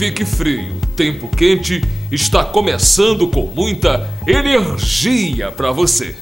fique frio. Tempo quente está começando com muita energia para você.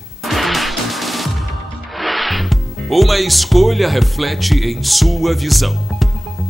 Uma escolha reflete em sua visão.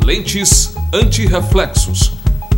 Lentes anti-reflexos.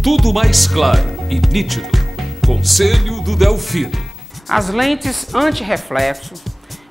Tudo mais claro e nítido. Conselho do Delfino. As lentes anti-reflexos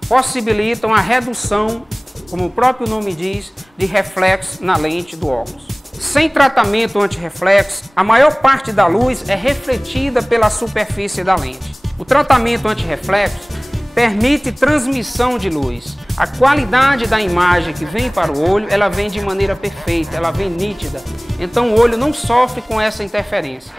possibilitam a redução, como o próprio nome diz, de reflexo na lente do óculos. Sem tratamento anti-reflexo, a maior parte da luz é refletida pela superfície da lente. O tratamento anti-reflexo permite transmissão de luz. A qualidade da imagem que vem para o olho, ela vem de maneira perfeita, ela vem nítida. Então o olho não sofre com essa interferência.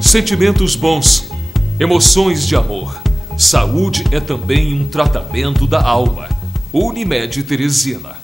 Sentimentos bons, emoções de amor. Saúde é também um tratamento da alma. Unimed Teresina.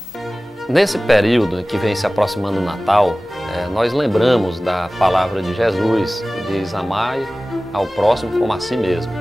Nesse período que vem se aproximando o Natal, é, nós lembramos da palavra de Jesus, que diz amai ao próximo como a si mesmo.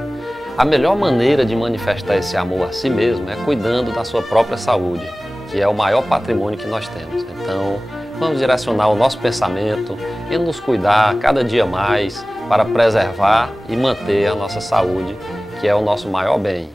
A melhor maneira de manifestar esse amor a si mesmo é cuidando da sua própria saúde, que é o maior patrimônio que nós temos. Então, vamos direcionar o nosso pensamento e nos cuidar cada dia mais para preservar e manter a nossa saúde, que é o nosso maior bem.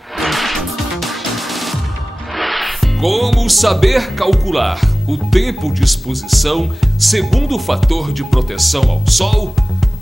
Como saber calcular o tempo de exposição segundo o fator de proteção ao sol?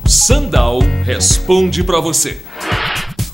Sandal responde para você.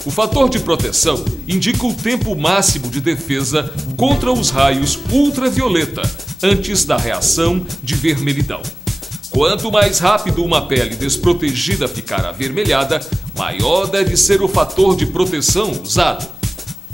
O fator de proteção indica o tempo máximo de defesa contra os raios ultravioleta antes da reação de vermelhidão. Quanto mais rápido uma pele desprotegida ficar avermelhada, maior deve ser o fator de proteção usado.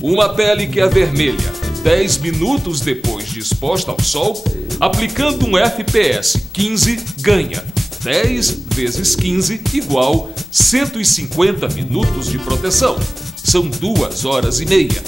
Uma pele que é vermelha 10 minutos depois de exposta ao sol, aplicando um FPS 15 ganha 10 vezes 15 igual 150 minutos de proteção. São duas horas e meia.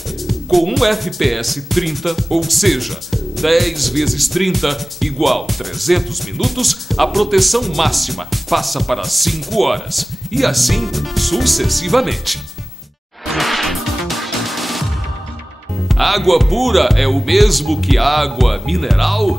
Com um FPS 30, ou seja, 10 vezes 30 igual 300 minutos, a proteção máxima passa para 5 horas. E assim sucessivamente. Água pura é o mesmo que água mineral?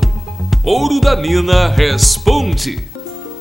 Ouro da Mina responde.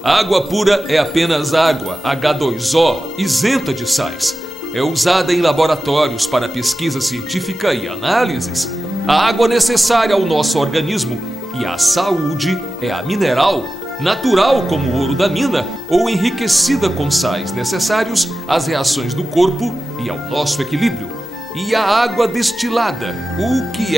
Água pura é apenas água, H2O, isenta de sais. É usada em laboratórios para pesquisa científica e análises. A água necessária ao nosso organismo e à saúde é a mineral, natural como o ouro da mina ou enriquecida com sais necessários às reações do corpo e ao nosso equilíbrio e a água destilada. O que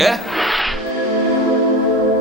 é?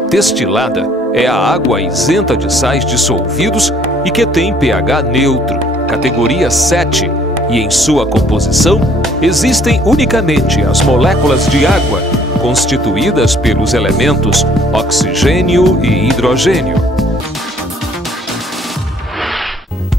Destilada é a água isenta de sais dissolvidos e que tem pH neutro, categoria 7, e em sua composição existem unicamente as moléculas de água, constituídas pelos elementos oxigênio e hidrogênio.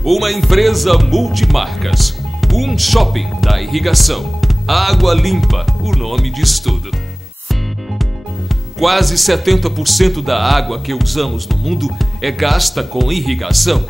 Uma empresa multimarcas, um shopping da irrigação Água limpa, o nome diz tudo. Quase 70% da água que usamos no mundo é gasta com irrigação.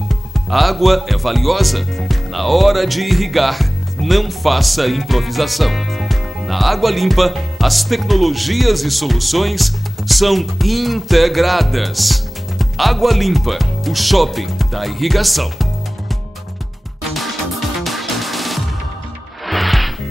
água é valiosa. Na hora de irrigar, não faça improvisação. Na água limpa, as tecnologias e soluções são integradas. Água limpa, o shopping da irrigação.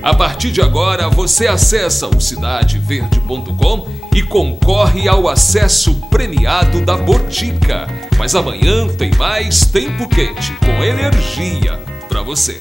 A partir de agora, você acessa o cidadeverde.com e concorre ao acesso premiado da Botica. Mas amanhã tem mais tempo quente com energia para você.